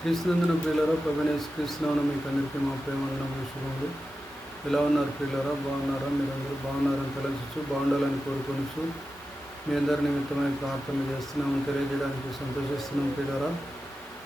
క్రీస్తునందున ప్రియులరా ప్రభునేస్ క్రీస్తునామన మీకు అందరికీ మా ప్రేమ శుభములు ఎలా ఉన్నారు ప్రియులరా? బాగున్నారా? మీరందరూ బాగున్నారని తెలుసు బాగుండాలని కోరుకొనుచు మీ అందరి నిమిత్తమైన ప్రార్థన చేస్తున్నామని తెలియజేయడానికి సంతోషిస్తున్నాం ప్రియులరా.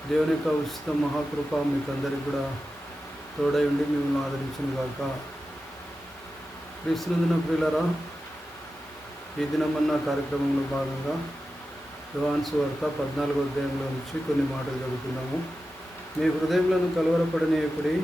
దేవుని యొక్క ఉచిత మహాకృప మీకు అందరికీ కూడా తోడై ఉండి మిమ్మల్ని ఆదరించిన కాక క్రీస్తునందున ప్రియులరా ఈ దినమన్న కార్యక్రమంలో భాగంగా యోహాన్స్ వార్త పద్నాలుగో అధ్యాయంలో నుంచి కొన్ని మాటలు చదువుతున్నాము మీ హృదయములను కలవరపడనీయకుడి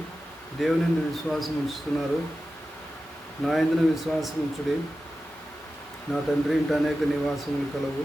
దేవుని విశ్వాసం ఉంచుతున్నారు. నా ఎందున విశ్వాసం ఉంచుడి. నా తండ్రి ఇంట అనేక నివాసములు కలవు.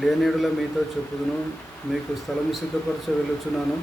లేనేడులో మీతో చెప్పుదును. మీకు స్థలము సిద్ధపరచ వెళ్ళుచున్నాను.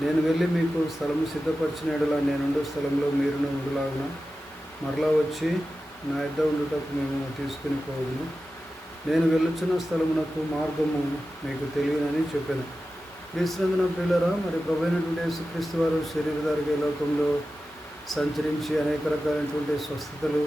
నేను వెళ్ళి మీకు స్థలము సిద్ధపరిచిన ఎడల నేనుండే స్థలంలో మీరును ఉండులాగున. మరలా వచ్చి నా ఇద్దరు ఉండుటకు మేము తీసుకుని పోదును నేను వెళ్ళుచున్న స్థలమునకు మార్గము మీకు తెలియనని చెప్పాను. క్రీస్తునందున ప్రియులరా మరి ప్రభైనటువంటి యేసుక్రీస్తు వారు శరీరధారిగా లోకంలో సంచరించి అనేక రకాలైనటువంటి స్వస్థతలు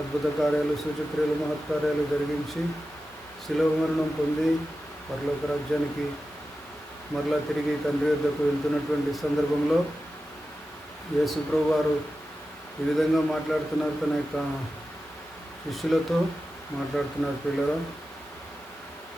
అద్భుత కార్యాలు సూచక్రియలు మహత్కార్యాలు జరిగించి శిలవ మరణం పొంది పరలోక రాజ్యానికి మరలా తిరిగి తండ్రి వద్దకు వెళ్తున్నటువంటి సందర్భంలో యేసు వారు ఈ విధంగా మాట్లాడుతున్నారు తన యొక్క శిష్యులతో. మాట్లాడుతున్నారు పిల్లరా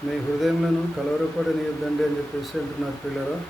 మీ హృదయంలో కలవరపడనీయొద్దండి అని చెప్పేసి అంటున్నారు పిల్లరా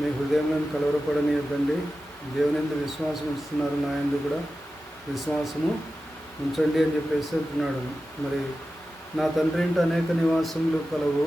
మీ హృదయంలో కలవరపడనీయొద్దండి. దేవుని ఎందు విశ్వాసం ఉంచుతున్నారు నా ఎందు కూడా విశ్వాసము ఉంచండి అని చెప్పేసి అంటున్నాడు. మరి నా తండ్రి ఇంటి అనేక నివాసములు కలవు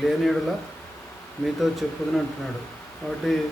లేనిడల మీతో చెప్పుదని అంటున్నాడు. కాబట్టి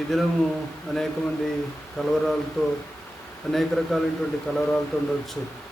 ఈ దినము అనేక మంది కలవరాలతో అనేక రకాలైనటువంటి కలవరాలతో ఉండవచ్చు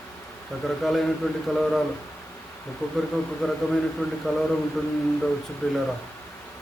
రకరకాలైనటువంటి కలవరాలు. ఒక్కొక్కరికి ఒక్కొక్క రకమైనటువంటి కలవరం ఉంటుండవచ్చు పిల్లరా.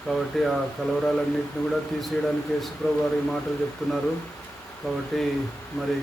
కాబట్టి ఆ కలవరాలన్నింటిని కూడా తీసేయడానికి యేసుప్రభు వారి మాటలు చెప్తున్నారు. కాబట్టి మరి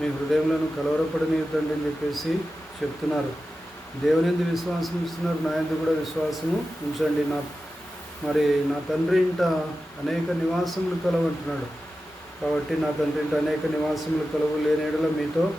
మీ హృదయంలో కలవరపడనియద్దండి అని చెప్పేసి చెప్తున్నారు. దేవుని ఎందు విశ్వాసం ఇస్తున్నారు. నా ఎందు కూడా విశ్వాసము ఉంచండి. నా మరి నా తండ్రి ఇంట అనేక నివాసములు కలవంటున్నాడు. కాబట్టి నా తండ్రి ఇంట అనేక నివాసములు కలవు లేనేడల మీతో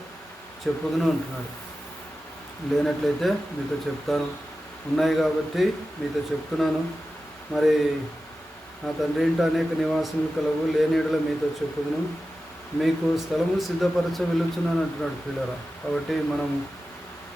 చెప్పుదును ఉంటున్నాడు. లేనట్లయితే మీతో చెప్తాను. ఉన్నాయి కాబట్టి మీతో చెప్తున్నాను. మరి నా తండ్రి ఇంట అనేక నివాసములు కలవు లేనిడలో మీతో చెప్పుదును. మీకు స్థలము సిద్ధపరచ వెళ్ళుచున్నాను అంటున్నాడు పిల్లరా. కాబట్టి మనం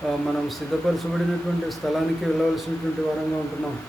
మనం సిద్ధపరచబడినటువంటి స్థలానికి వెళ్ళవలసినటువంటి వారంగా ఉంటున్నాం.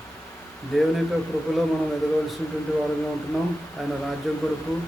దేవుని యొక్క కృపలో మనం ఎదగవలసినటువంటి వారంగా ఉంటున్నాం. ఆయన రాజ్యం కొరకు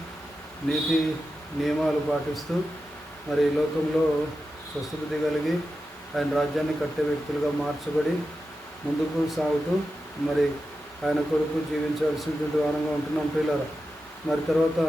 నీతి నియమాలు పాటిస్తూ మరి ఈ లోకంలో స్వస్థబుద్ధి కలిగి ఆయన రాజ్యాన్ని కట్టే వ్యక్తులుగా మార్చబడి ముందుకు సాగుతూ మరి ఆయన కొరకు జీవించాల్సినటువంటి వారంగా ఉంటున్నాం పిల్లరా మరి తర్వాత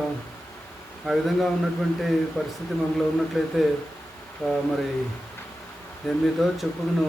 ఆ విధంగా ఉన్నటువంటి పరిస్థితి మనలో ఉన్నట్లయితే మరి నేను మీతో చెప్పుకును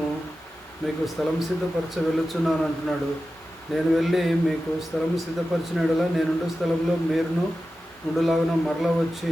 మీకు స్థలం సిద్ధపరచ వెళ్ళుచున్నాను అంటున్నాడు. నేను వెళ్ళి మీకు స్థలం సిద్ధపరిచిన నేను నేనుండే స్థలంలో మీరును ఉండులాగున మరలా వచ్చి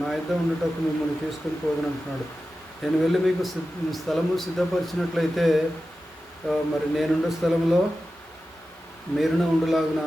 నా ఇద్ద ఉండటకు మిమ్మల్ని తీసుకుని పోదని అంటున్నాడు. నేను వెళ్ళి మీకు స్థలము సిద్ధపరిచినట్లయితే మరి నేనుండే స్థలంలో మీరునే ఉండులాగున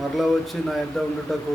మరలా వచ్చి నా ఇద్ద ఉండటకు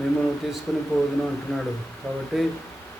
మిమ్మల్ని తీసుకుని పోదును అంటున్నాడు. కాబట్టి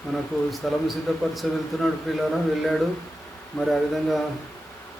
మనకు స్థలం సిద్ధపరచ వెళ్తున్నాడు పిల్లరా వెళ్ళాడు. మరి ఆ విధంగా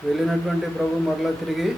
వెళ్ళినటువంటి ప్రభు మరలా తిరిగి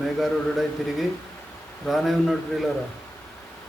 మేఘారుడై తిరిగి రానే ఉన్నాడు ప్రియులరా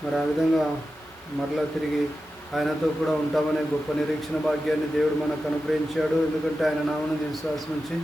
మరి ఆ విధంగా మరలా తిరిగి ఆయనతో కూడా ఉంటామనే గొప్ప నిరీక్షణ భాగ్యాన్ని దేవుడు మనకు అనుగ్రహించాడు. ఎందుకంటే ఆయన నామను విశ్వాసం ఉంచి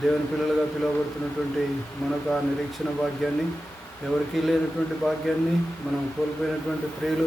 దేవుని పిల్లలుగా పిలువబడుతున్నటువంటి మనకు ఆ నిరీక్షణ భాగ్యాన్ని ఎవరికీ లేనటువంటి భాగ్యాన్ని మనం కోల్పోయినటువంటి ప్రియులు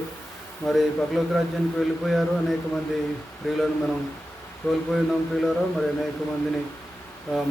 మరి పరలోక రాజ్యానికి వెళ్ళిపోయారు. అనేక మంది ప్రియులను మనం కోల్పోయి ఉన్నాం ప్రియులారా. మరి అనేక మందిని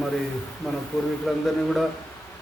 మరి మన పూర్వీకులందరినీ కూడా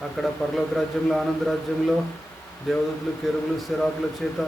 అక్కడ పరలోక రాజ్యంలో ఆనంద రాజ్యంలో దేవదూతులు కెరుగులు సిరాకుల చేత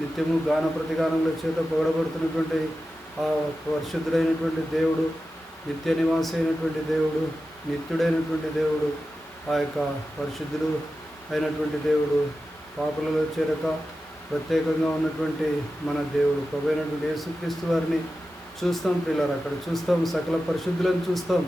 నిత్యము గాన ప్రతిగానముల చేత పొగడబడుతున్నటువంటి ఆ పరిశుద్ధుడైనటువంటి దేవుడు నిత్య నివాసి అయినటువంటి దేవుడు నిత్యుడైనటువంటి దేవుడు ఆ యొక్క పరిశుద్ధుడు అయినటువంటి దేవుడు పాపలలో చేరక ప్రత్యేకంగా ఉన్నటువంటి మన దేవుడు ప్రభైనటువంటి యేసుక్రీస్తు వారిని చూస్తాం పిల్లలు అక్కడ చూస్తాం సకల పరిశుద్ధులను చూస్తాం.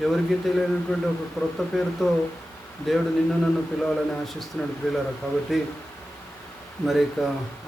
ఎవరికి తెలియనటువంటి ఒక క్రొత్త పేరుతో దేవుడు నిన్ను నన్ను పిలవాలని ఆశిస్తున్నాడు పిల్లరా కాబట్టి మరి ఇక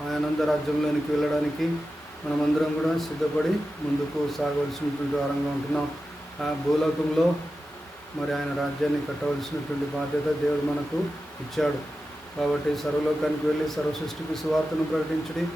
ఆనంద రాజ్యంలోనికి వెళ్ళడానికి మనమందరం కూడా సిద్ధపడి ముందుకు సాగవలసినటువంటి వారంగా ఉంటున్నాం. ఆ భూలోకంలో మరి ఆయన రాజ్యాన్ని కట్టవలసినటువంటి బాధ్యత దేవుడు మనకు ఇచ్చాడు. కాబట్టి సర్వలోకానికి వెళ్ళి సర్వసృష్టికి సువార్తను ప్రకటించడి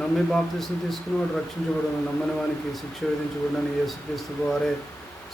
నమ్మి బాప్తీసం తీసుకుని వాడు రక్షించబడును నమ్మని వానికి శిక్ష విధించబడినని యేసుక్రీస్తు వారే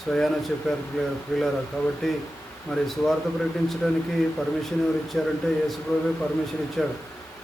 స్వయాన చెప్పారు ప్రియ- కాబట్టి మరి సువార్త ప్రకటించడానికి పర్మిషన్ ఎవరు ఇచ్చారంటే యేసుప్రభే పర్మిషన్ ఇచ్చాడు.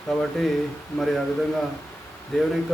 కాబట్టి మరి ఆ విధంగా దేవుని యొక్క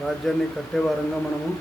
రాజ్యాన్ని కట్టే వారంగా మనము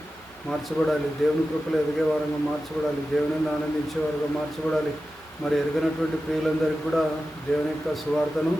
మార్చబడాలి. దేవుని కృపలు ఎదిగే వారంగా మార్చబడాలి. దేవుని ఆనందించే వారుగా మార్చబడాలి. మరి ఎరిగినటువంటి ప్రియులందరికీ కూడా దేవుని యొక్క సువార్తను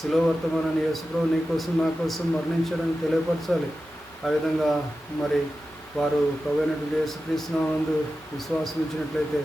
శిలోవర్తమానాన్ని యేసుప్రభు నీ కోసం నా కోసం మరణించడానికి తెలియపరచాలి. ఆ విధంగా మరి వారు ప్రవైనటువంటి యేసుక్రీస్తునందు విశ్వాసం ఇచ్చినట్లయితే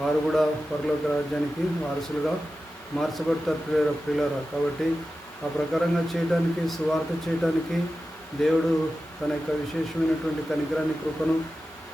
వారు కూడా పరలోక రాజ్యానికి వారసులుగా మార్చబడతారు ప్రియుల ప్రియులరా. కాబట్టి ఆ ప్రకారంగా చేయడానికి సువార్త చేయడానికి దేవుడు తన యొక్క విశేషమైనటువంటి కనికరాన్ని కృపను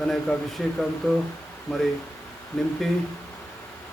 తన యొక్క అభిషేకంతో మరి నింపి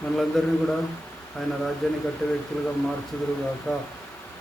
మనలందరినీ కూడా ఆయన రాజ్యాన్ని కట్టే వ్యక్తులుగా మార్చుదురుగాక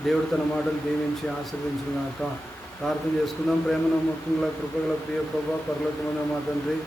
దేవుడు తన మాటలు దీవించి ఆశీర్వించుగాక ప్రార్థన చేసుకుందాం. ప్రేమ నమ్మకంగా కృపగల ప్రియ ప్రభా పరలోకమైన మా తండ్రి.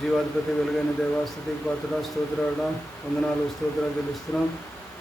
జీవాధిపతి వెలుగైన దేవాస్థితి పాత్ర స్తోత్రాడ వందనాలు స్తోత్రాలు తెలుస్తున్నాం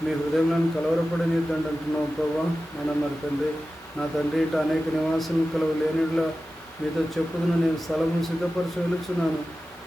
మీ హృదయంలో కలవరపడనిద్దండి అంటున్నాం ప్రభా. నేను మరి తండ్రి? నా తండ్రి ఇట అనేక నివాసం కలవ లేనిలా మీతో చెప్పుదును నేను స్థలము సిద్ధపరచు వెలుచున్నాను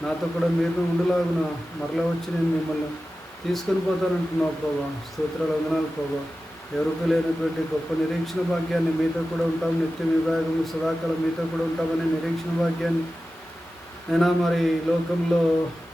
నాతో కూడా మీరు ఉండలాగున. మరలా వచ్చి నేను మిమ్మల్ని తీసుకొని పోతానంటున్నావు ప్రభా. స్తోత్రాలు వందనాలు ప్రభా. ఎవరికి లేనటువంటి గొప్ప నిరీక్షణ భాగ్యాన్ని మీతో కూడా ఉంటాం. నిత్య విభాగము సదాకాలం మీతో కూడా ఉంటామనే నిరీక్షణ భాగ్యాన్ని నేను మరి ఈ లోకంలో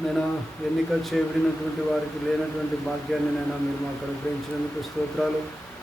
నేను ఎన్నిక చేయబడినటువంటి వారికి లేనటువంటి భాగ్యాన్ని నేను మీరు మాకు అనుగ్రహించినందుకు స్తోత్రాలు.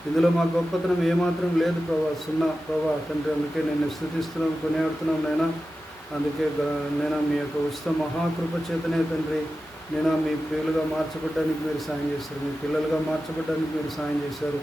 ఇందులో మా గొప్పతనం ఏమాత్రం లేదు ప్రభా సున్నా ప్రభా తండ్రి అందుకే నేను స్థుతిస్తున్నాం కొనియాడుతున్నాం నైనా. అందుకే నేను మీ యొక్క ఉచిత మహాకృప చేతనే తండ్రి నేను మీ ప్రియులుగా మార్చబడ్డానికి మీరు సాయం చేశారు మీ పిల్లలుగా మార్చబడ్డానికి మీరు సాయం చేశారు.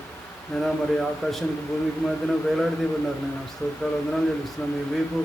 నేను మరి ఆకాశానికి భూమికి మధ్యన వేలాడిదీబన్నారు నేను. స్తోత్రాలు వందనాలు చెల్లిస్తున్నాను మీ వీపు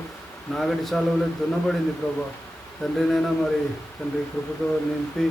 నాగటి చాలువలే దున్నబడింది ప్రభా. తండ్రినైనా మరి తండ్రి కృపతో నింపి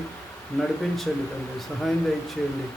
నడిపించండి తండ్రి. సహాయం దయచేయండి.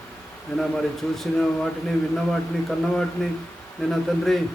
నేను మరి చూసిన వాటిని విన్న వాటిని కన్న వాటిని నేను తండ్రి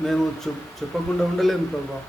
మేము చు చెప్పకుండా ఉండలేము ప్రభా.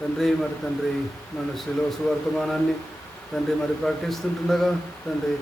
తండ్రి మరి తండ్రి మన శిలోసు వర్తమానాన్ని తండ్రి మరి ప్రకటిస్తుంటుండగా తండ్రి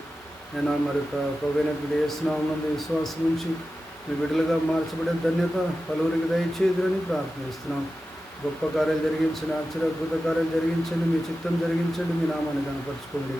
నేను మరి ప్రవైనటువంటి వేస్తున్నామన్నది విశ్వాసం నుంచి మీ బిడ్డలుగా మార్చబడే ధన్యత పలువురికి దయచేదురని ప్రార్థిస్తున్నాం. గొప్ప కార్యాలు జరిగించిన ఆశ్చర్యద్భుత కార్యాలు జరిగించండి మీ చిత్తం జరిగించండి మీ నామాన్ని కనపరచుకోండి.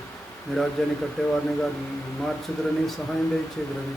మీ రాజ్యాన్ని కట్టేవారిని కానీ మార్చుదురని సహాయం దయచేదురని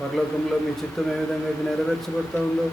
పరలోకంలో మీ చిత్తం ఏ విధంగా అయితే నెరవేర్చబడతా ఉందో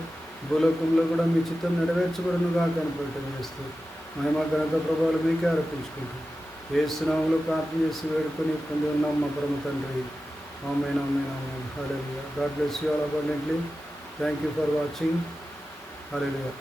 భూలోకంలో కూడా మీ చిత్తం నెరవేర్చబడనుగా కనపడటం చేస్తూ మహిమ ఘనత ప్రభావాలు మీకే అర్పించుకుంటూ ఏ సునాములో ప్రార్థన చేసి వేడుకొని పొంది ఉన్నాం మా పరమ తండ్రి. ఆమె ఆమె amen. Hallelujah God bless you all abundantly thank you for watching hallelujah